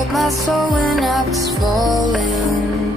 Caught my soul when I was falling.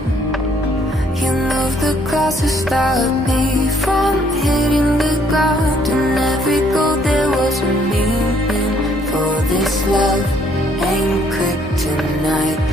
You moved the cross to stop me from hitting the ground. And every goal there was a meaning. For this love ain't kryptonite.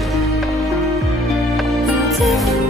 And if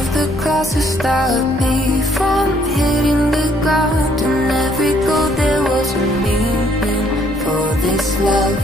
Moved the cross to stop me from hitting the ground. And every goal there was a meaning. For this love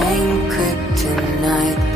ain't kryptonite.